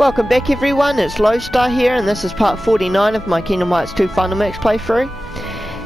Welcome back everyone, it's Loadstar here and this is part 49 of my Kingdom Hearts 2 Final Mix playthrough.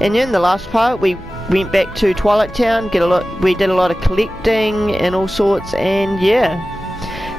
And in the last part we went back to Twilight Town, get a lot we did a lot of collecting and all sorts and yeah.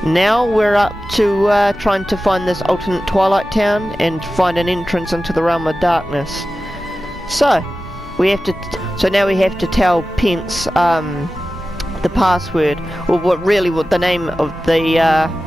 Now we're up to uh, trying to find this alternate Twilight Town and find an entrance into the realm of darkness. So, we have to so now we have to tell Pence um, the password or what really what the name of the uh,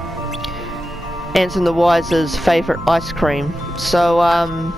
Ansem the Wise's favourite ice cream. So, um,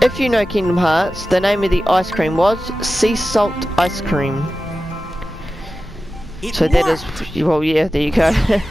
if you know Kingdom Hearts, the name of the ice cream was Sea Salt Ice Cream. It so worked. that is, well, yeah, there you go.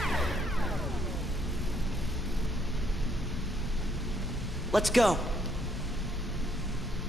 Let's go.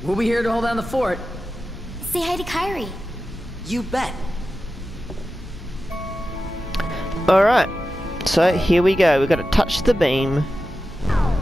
We'll be here to hold down the fort. Say hi to Kairi. You bet. Alright, so here we go. We've got to touch the beam.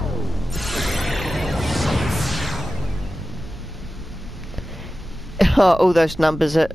Oh, all those numbers, it,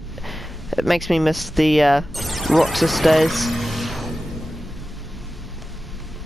it makes me miss the uh, Roxas days.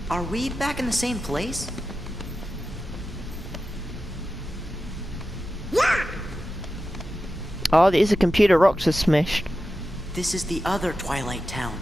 Are we back in the same place? Yeah! Oh, there's a computer Roxas smashed. This is the other Twilight Town.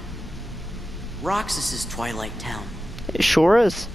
Roxas's Twilight Town. It sure is.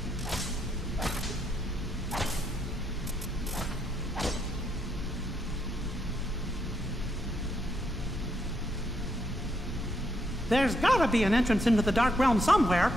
There's gotta be an entrance into the Dark Realm somewhere.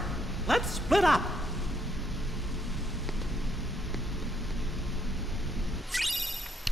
Let's split up.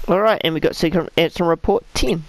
Alright, and we got secret answer report 10.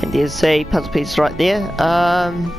And there's a puzzle piece right there. Um,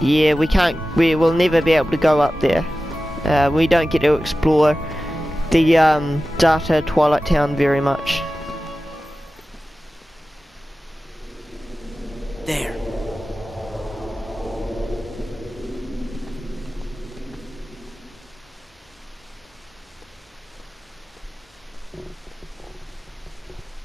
yeah, we can't, we will never be able to go up there. Uh, we don't get to explore the um, data Twilight Town very much. There.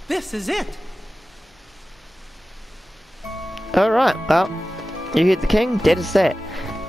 This is it. Alright, well, you hit the king, that is that.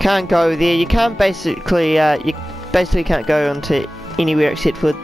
Can't go there, you can't basically, uh, you basically can't go onto anywhere except for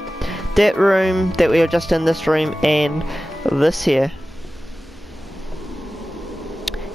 that room that we are just in, this room, and this here.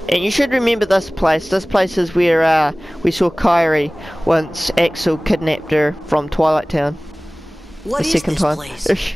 And you should remember this place, this place is where uh, we saw Kairi once Axel kidnapped her from Twilight Town. What the is second this time. place?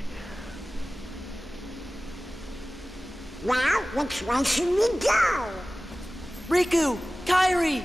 Well, which way should we go? Riku! Kairi!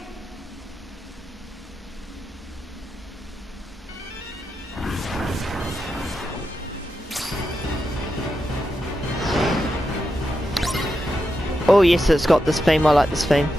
oh yes, it's got this theme, I like this theme.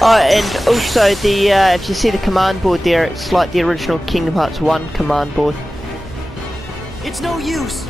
Oh, and also the uh, if you see the command board there, it's like the original Kingdom Hearts 1 command board. It's no use!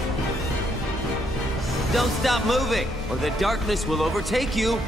Don't stop moving, or the darkness will overtake you.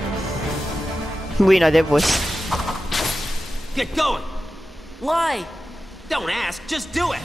We know that voice. Get going! Why? Don't ask, just do it!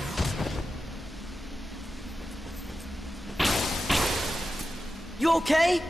You okay?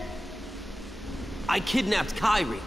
I kidnapped Kairi,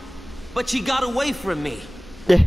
but she got away from me. Yeah.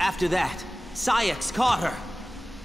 After that, Saïx caught her.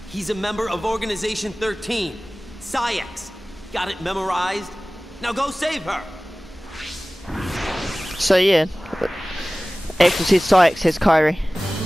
He's a member of Organization 13. Saïx. Got it memorized? Now go save her! So yeah, Axel says Saïx says Kairi.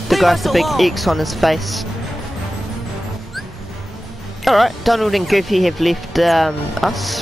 The Leave guy with the big alone. X on his face. Alright, Donald and Goofy have left um, us.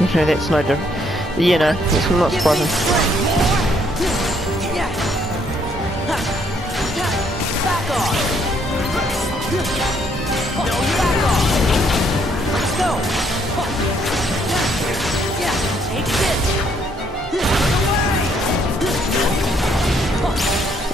You know, that's no different. You know, it's not surprising. Yeah.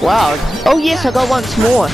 Wow. Oh yes, I got once more.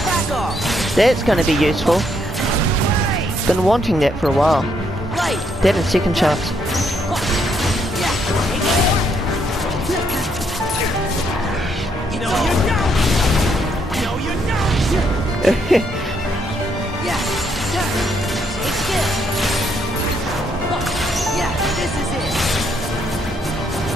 That's going to be useful. Been wanting that for a while. That and second chance.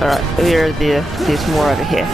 Alright, here the there's more over here.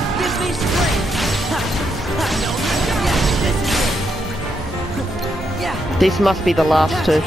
This must be the last two.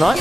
Nice.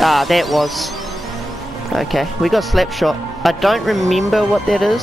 Ah, that was. Okay, we got Slapshot. I don't remember what that is.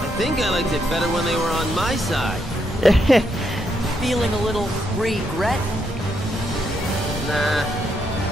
I think I liked it better when they were on my side. Feeling a little regret? Nah,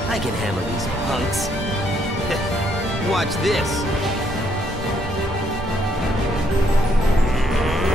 I can hammer these punks. Watch this.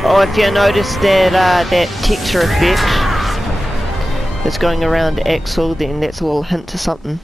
oh, if you notice that uh, that texture effect that's going around Axel, then that's a little hint to something.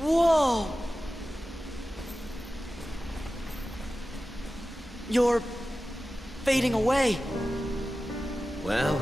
Whoa! You're fading away. Well,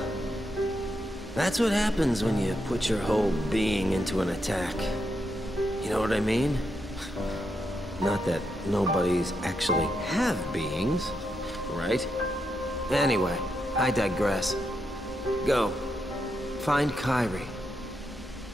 that's what happens when you put your whole being into an attack. You know what I mean? Not that nobodies actually have beings, right? Anyway, I digress. Go. Find Kairi.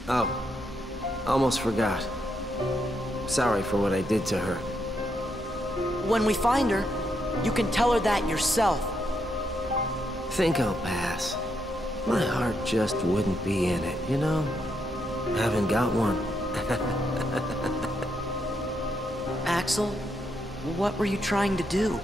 Oh, almost forgot. Sorry for what I did to her. When we find her, you can tell her that yourself. Think I'll pass. My heart just wouldn't be in it, you know? Haven't got one. Axel, what were you trying to do?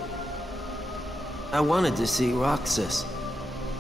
I wanted to see Roxas.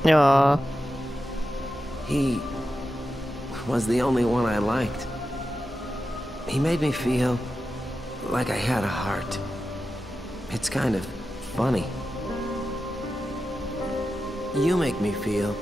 Aww. He was the only one I liked. He made me feel like I had a heart. It's kind of funny. You make me feel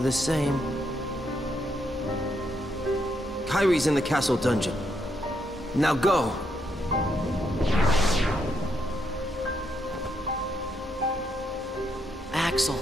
the same. Kairi's in the castle dungeon. Now go! Axel,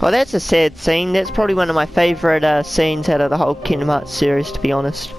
Well, that's a sad scene. That's probably one of my favourite uh, scenes out of the whole Kingdom Hearts series, to be honest.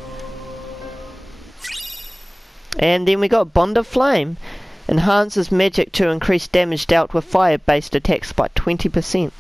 And then we got Bond of Flame. Enhances magic to increase damage dealt with fire-based attacks by 20%.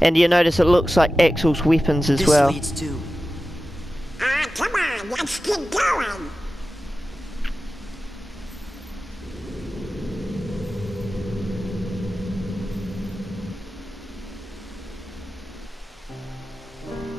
And you notice it looks like Axel's weapons as this well. leads to... Ah, come on, let's get going.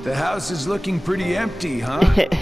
The house is looking pretty empty, huh?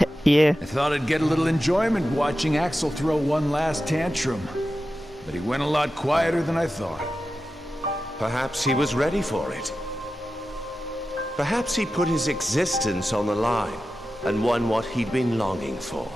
yeah. I thought I'd get a little enjoyment watching Axel throw one last tantrum. But he went a lot quieter than I thought. Perhaps he was ready for it. Perhaps he put his existence on the line and won what he'd been longing for.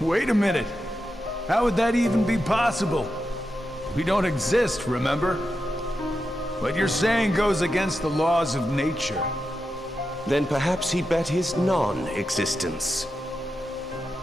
Wait a minute. How would that even be possible? We don't exist, remember? What you're saying goes against the laws of nature. Then perhaps he bet his non-existence.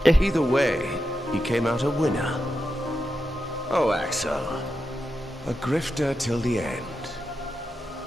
Either way, he came out a winner. Oh, Axel. A grifter till the end.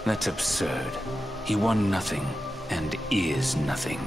That's absurd. He won nothing, and is nothing.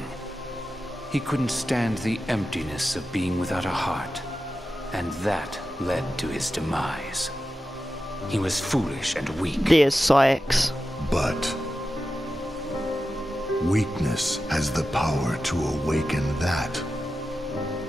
He couldn't stand the emptiness of being without a heart, and that led to his demise. He was foolish and weak. There's Saïx. But weakness has the power to awaken that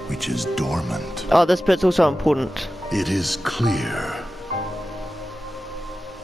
which is dormant. Oh, this bit's also important. It is clear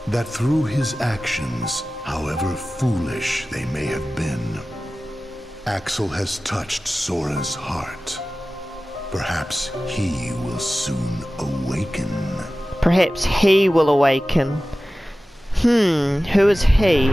that through his actions, however foolish they may have been, Axel has touched Sora's heart. Perhaps he will soon awaken. Perhaps he will awaken. Hmm, who is he?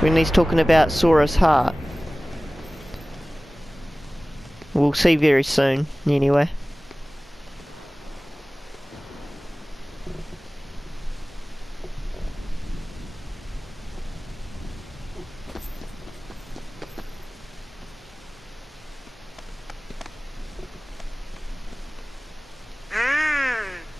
When he's talking about Sora's heart. We'll see very soon, anyway.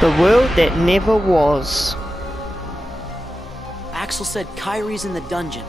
The world that never was. Axel said Kairi's in the dungeon.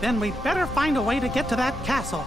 Then we'd better find a way to get to that castle.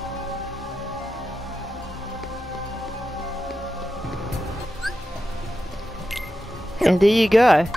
And there you go.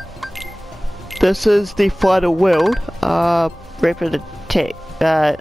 This is the final world. Uh, rapid attack. Uh,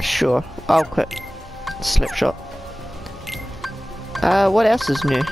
sure. I'll quit. Slipshot. Uh, what else is new?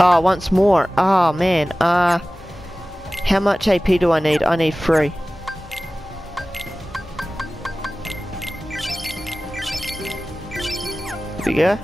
Oh, once more. Oh, man. Uh, how much AP do I need? I need three. There we go.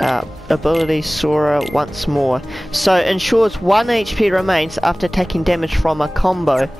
Uh, ability Sora once more. So ensures 1 HP remains after taking damage from a combo.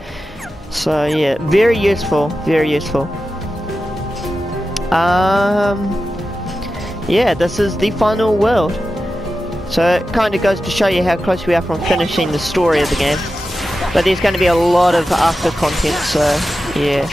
So yeah, very useful, very useful. Um, yeah, this is the final world. So it kind of goes to show you how close we are from finishing the story of the game. But there's going to be a lot of after content, so yeah.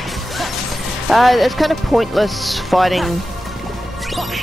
Uh, it's kind of pointless fighting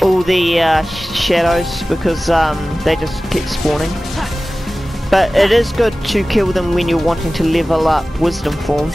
all the uh, shadows because um, they just keep spawning. But it is good to kill them when you're wanting to level up Wisdom form.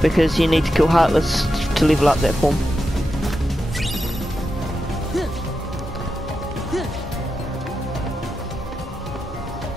Because you need to kill Heartless to level up that form.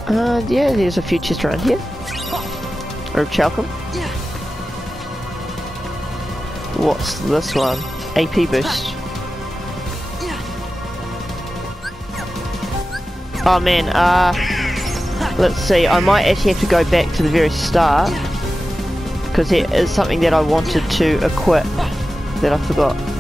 Uh, yeah, there's a few chests around here. Orichalcum. What's this one? AP boost. Oh man, uh, let's see, I might actually have to go back to the very start, because it is something that I wanted to equip, that I forgot.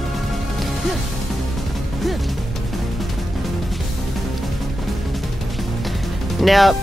Now,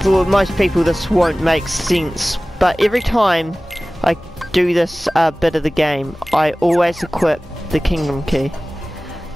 for most people this won't make sense, but every time I do this uh, bit of the game, I always equip the Kingdom Key.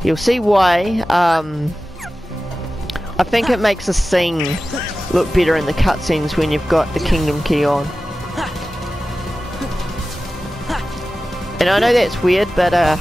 You'll see why, um, I think it makes the scene look better in the cutscenes when you've got the Kingdom Key on. And I know that's weird, but uh,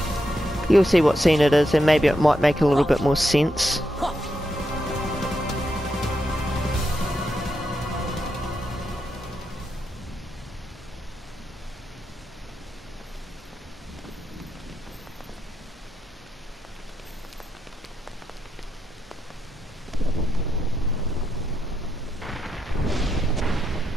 you'll see what scene it is and maybe it might make a little bit more sense.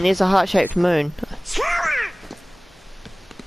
And there's a heart-shaped moon.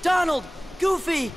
Donald! Goofy!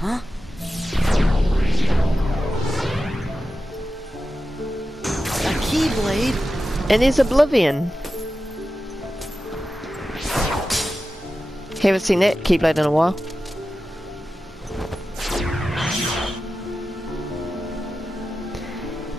Huh? A Keyblade? And there's Oblivion. Haven't seen that Keyblade in a while.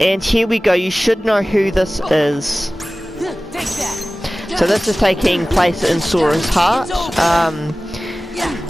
And here we go, you should know who this is. So this is taking place in Sora's heart. Um,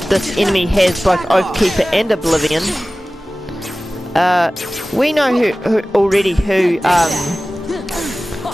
this enemy has both Oathkeeper and Oblivion. Uh, we know who, who already who um,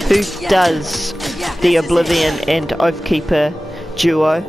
who does the Oblivion and Oathkeeper duo.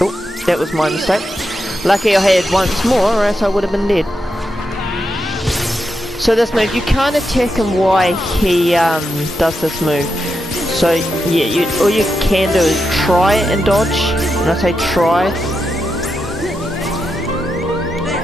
Oh, that was my mistake. Lucky I had once more, or else I would have been dead. So this move, you can't attack him Why he um, does this move. So yeah, you, all you can do is try and dodge. When I say try.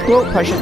Whoa, potion.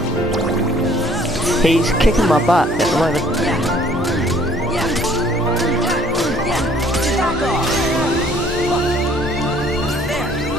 He's kicking my butt at the moment.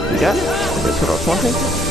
There we go. That's what I was wanting.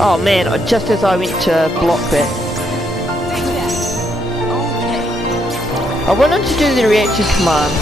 Oh man, just as I went to block that, I wanted to do the reaction command.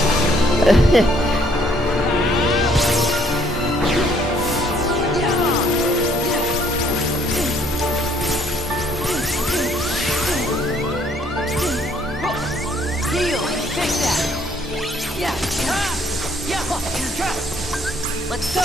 Let's go.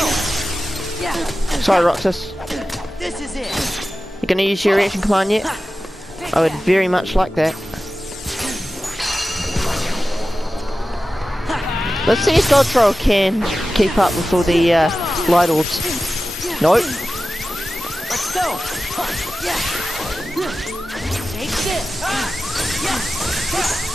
Yeah. Sorry, Roxas. This is it. You gonna use your reaction command yet? I would very much like that. Let's see if Dodge Roll can keep up with all the uh, light orbs. Nope. Let's go. Take this.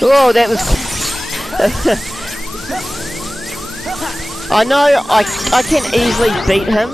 Oh, that was. I know I I can easily beat him,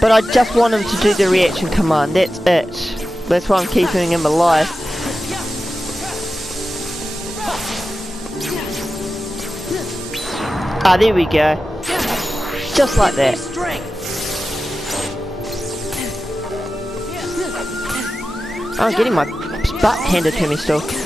but I just want him to do the reaction command. That's it. That's why I'm keeping him alive. Ah, there we go. Just like that. I'm getting my butt handed to me still.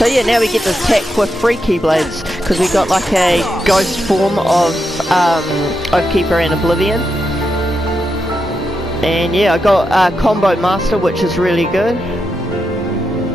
So yeah, now we get this attack with three Keyblades, because we got like a ghost form of um, Oathkeeper and Oblivion. And yeah, I got uh, Combo Master, which is really good.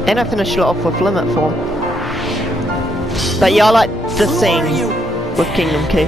And I finished it off with Limit Form. But yeah, I like this scene with Kingdom Key.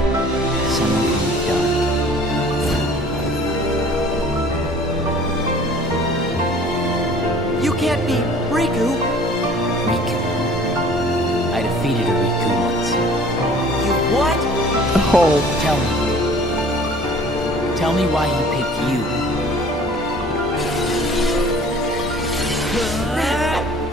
Tell me why he picked you.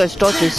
Those.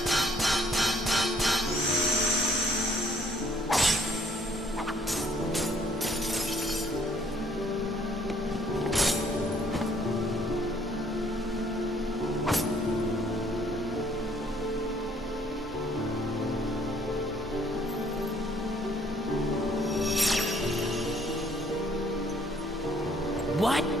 What?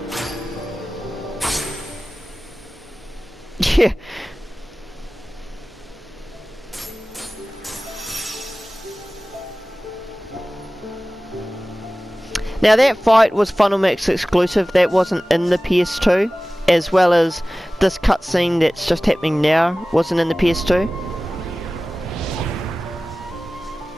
Now that fight was Final Mix exclusive, that wasn't in the PS2, as well as this cutscene that's just happening now wasn't in the PS2.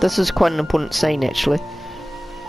This is quite an important scene actually.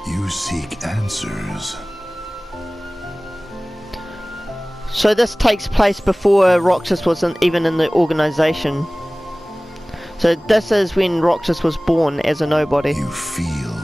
You seek answers. So this takes place before Roxas wasn't even in the organization. So this is when Roxas was born as a nobody. You feel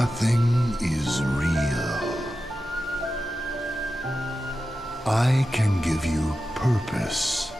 Nothing is real. I can give you purpose.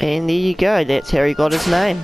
And there you go, that's how he got his name.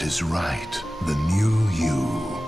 That is right. The new you.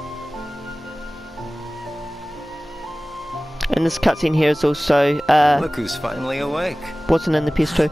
And this cutscene here is also, uh, Look who's finally awake. wasn't in the PS2.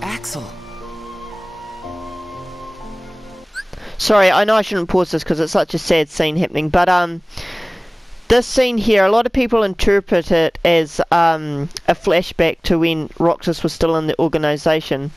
Axel. Sorry, I know I shouldn't pause this because it's such a sad scene happening, but um, this scene here, a lot of people interpret it as um, a flashback to when Roxas was still in the organization,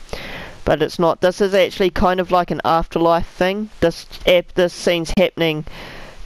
but it's not. This is actually kind of like an afterlife thing. This ep- this scene's happening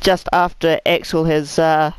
just after Axel has uh,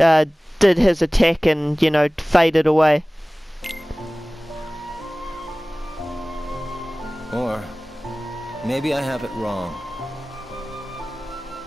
uh, did his attack and you know faded away. Or maybe I have it wrong.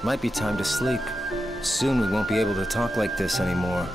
Might be time to sleep. Soon we won't be able to talk like this anymore.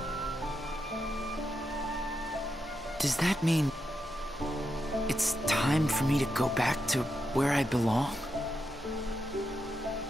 Does that mean it's time for me to go back to where I belong?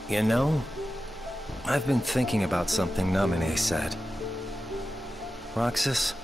You know, I've been thinking about something Namine said. Roxas,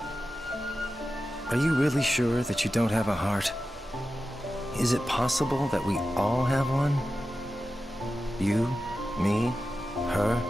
are you really sure that you don't have a heart? Is it possible that we all have one? You, me, her?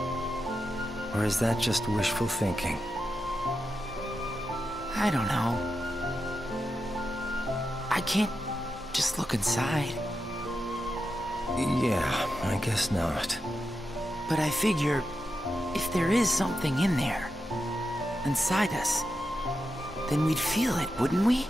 Or is that just wishful thinking? I don't know. I can't just look inside. Yeah, I guess not. But I figure if there is something in there, inside us, then we'd feel it, wouldn't we?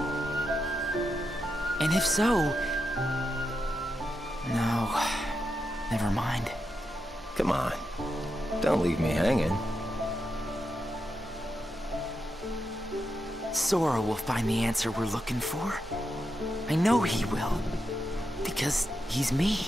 And if so... No, never mind. Come on. Don't leave me hanging. Sora will find the answer we're looking for. I know he will. Because he's me.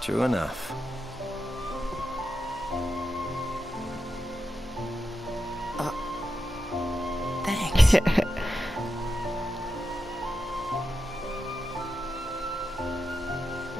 True enough. Uh, thanks.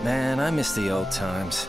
Man, I miss the old times.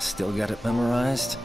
Still got it memorized?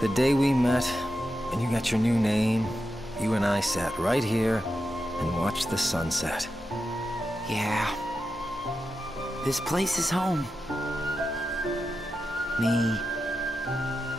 The day we met, and you got your new name, you and I sat right here and watch the sunset. Yeah. This place is home. Me,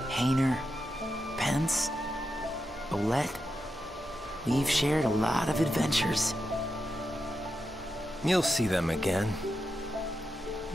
Hayner, Pence, Olette. We've shared a lot of adventures. You'll see them again.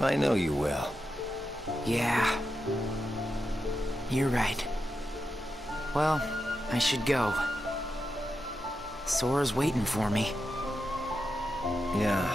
I know you will. Yeah. You're right. Well, I should go. Sora's waiting for me. Yeah,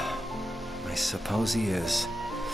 I suppose he is.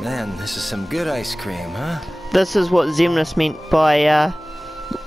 Man, this is some good ice cream, huh? This is what Xemnas meant by uh,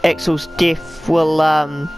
Axel's death will, um...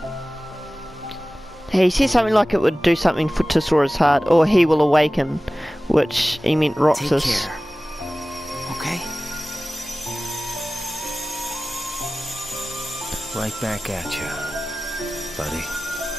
He said something like it would do something for to Sora's heart, or he will awaken, which he meant Roxas. Take care. Okay? Right back at you, buddy.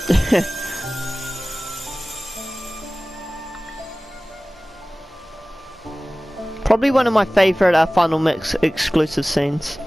Probably one of my favourite uh, Final Mix exclusive scenes.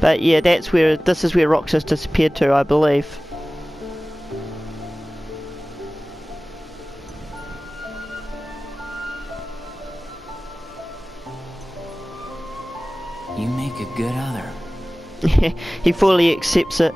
But yeah, that's where, this is where Roxas disappeared to, I believe. You make a good other. he fully accepts it.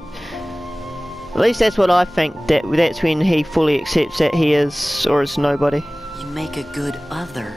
At least that's what I think. That that's when he fully accepts that he is or is nobody. You make a good other.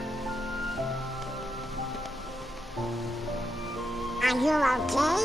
Are you okay?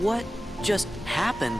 What just happened?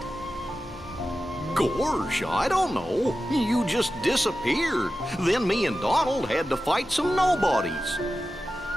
Gosh, I don't know. You just disappeared. Then me and Donald had to fight some nobodies.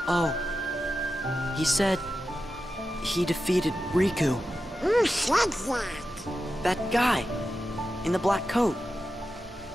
Oh. He said he defeated Riku. Who said that? That guy in the black coat.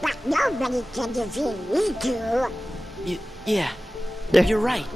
But nobody can defeat Riku. Y yeah, Yeah. you're right.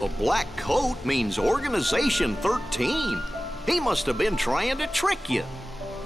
A black coat means Organization 13. He must have been trying to trick you.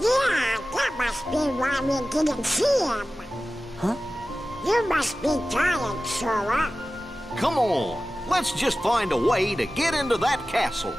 Yeah, that must be why we didn't see him. Huh? You must be tired, Sora. Come on, let's just find a way to get into that castle.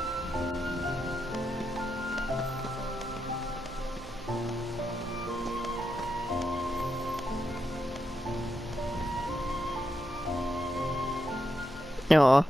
Aw.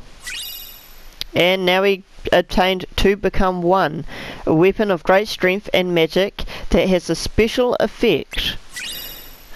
And now we obtained Two Become One, a weapon of great strength and magic that has a special effect.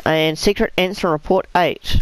And secret answer report 8.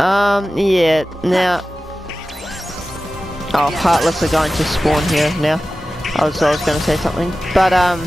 Um, yeah, now... Oh, Heartless are going to spawn here now. I was, I was going to say something. But, um...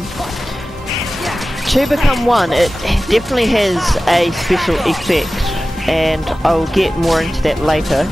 Two Become One, it definitely has a special effect. And I will get more into that later.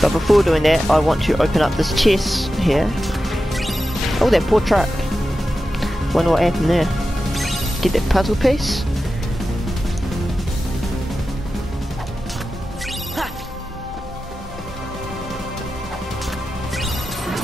But before doing that, I want to open up this chest here. Oh, that poor truck. Wonder what happened there. Get that puzzle piece.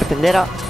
Open that up.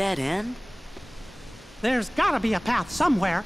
Dead end? There's gotta be a path somewhere.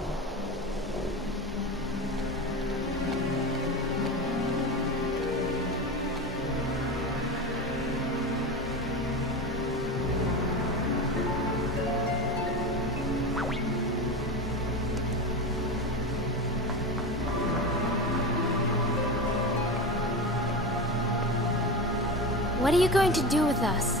What are you going to do with us?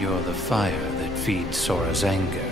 You're the fire that feeds Sora's anger.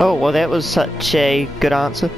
Oh, well that was such a good answer.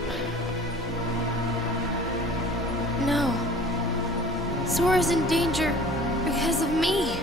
No. Sora's in danger because of me.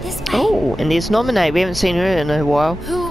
This. Oh, and there's Namine. We haven't seen her in a while. Who?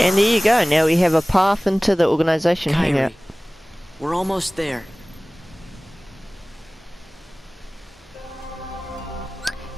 And there you go. Now we have a path into the organization Kairi, hangout. we're almost there.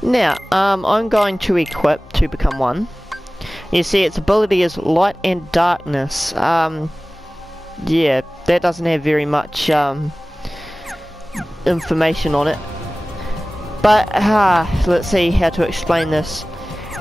Now, um, I'm going to equip Two Become One. You see, its ability is light and darkness. Um, yeah, that doesn't have very much um, information on it. But, uh, let's see how to explain this.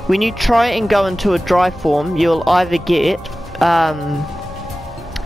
When you try and go into a drive form, you'll either get um,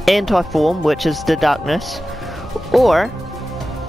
anti-form, which is the darkness, or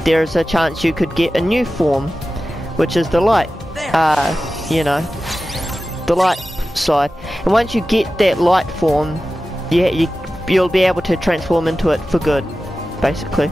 there's a chance you could get a new form, which is the light. Uh, you know, the light side. And once you get that light form, yeah, you you'll be able to transform into it for good, basically.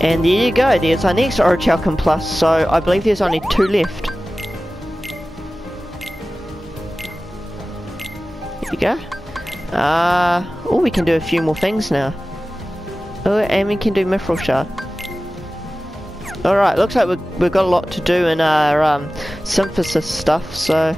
And there you go. There's our next Orichalcum Plus. So I believe there's only two left. You go. Uh, oh, we can do a few more things now. Oh, and we can do Mithril Shard. Alright, looks like we've, we've got a lot to do in our um, synthesis stuff, so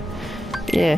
yeah.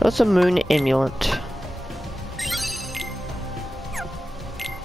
That's a moon amulet.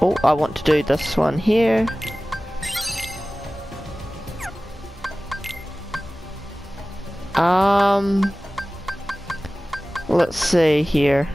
Oh, I want to do this one here. Um, let's see here.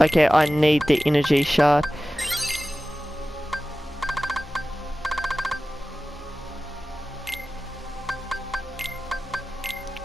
Okay, I need the energy shard.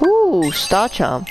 Ooh, star charm.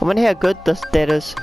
I wonder how good this that is.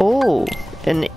Oh, and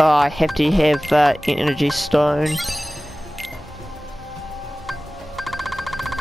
oh, I have to have uh, energy stone.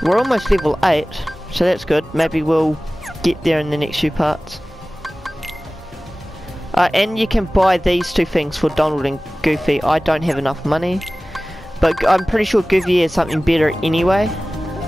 We're almost level 8, so that's good. Maybe we'll get there in the next few parts. Uh, and you can buy these two things for Donald and Goofy. I don't have enough money. But I'm pretty sure Goofy has something better anyway.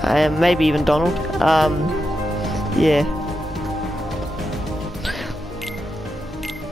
Uh, maybe even Donald. Um, yeah.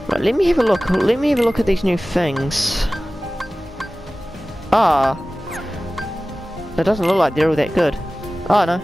Right, let me have a look. Let me have a look at these new things. Ah. It doesn't look like they're all that good. Oh no.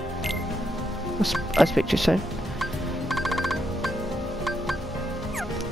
I'll, sp I'll speak to you soon.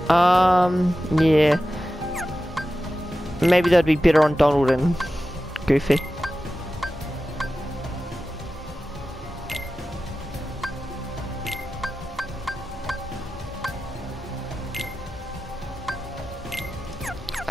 Um, yeah. Maybe that'd be better on Donald and Goofy.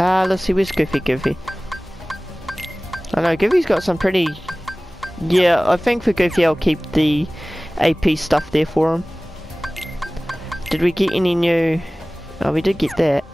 Ah, let's see, where's Goofy Goofy? I know, Goofy's got some pretty... Yeah, I think for Goofy I'll keep the AP stuff there for him. Did we get any new... Oh, we did get that.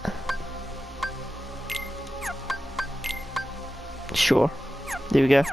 Sure. There we go.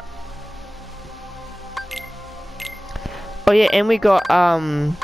Oh yeah, and we got, um...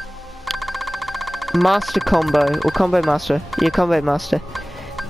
Master Combo, or Combo Master. Yeah, Combo Master.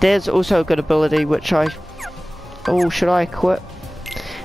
There's also a good ability which I... Oh, should I equip?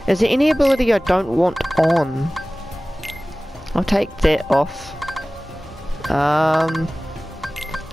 Is there any ability I don't want on? I'll take that off. Um,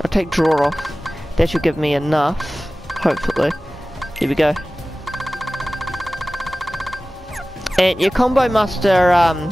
I'll take draw off. That should give me enough, hopefully. Here we go. And your combo master um,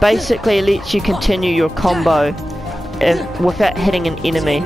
basically lets you continue your combo if, without hitting an enemy.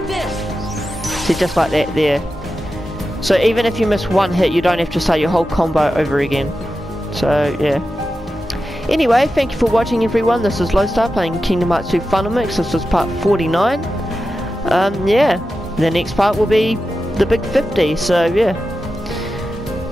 See, just like that there. So even if you miss one hit, you don't have to start your whole combo over again. So, yeah. Anyway, thank you for watching everyone. This is Loadstar playing Kingdom Hearts 2 Final Mix. This was part 49. Um, yeah. The next part will be the big 50, so yeah.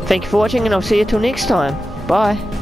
Thank you for watching and I'll see you till next time. Bye.